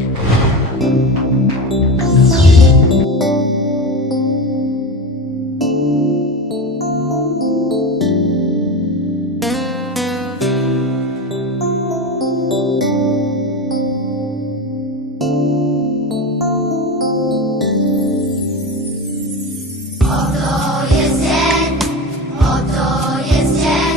you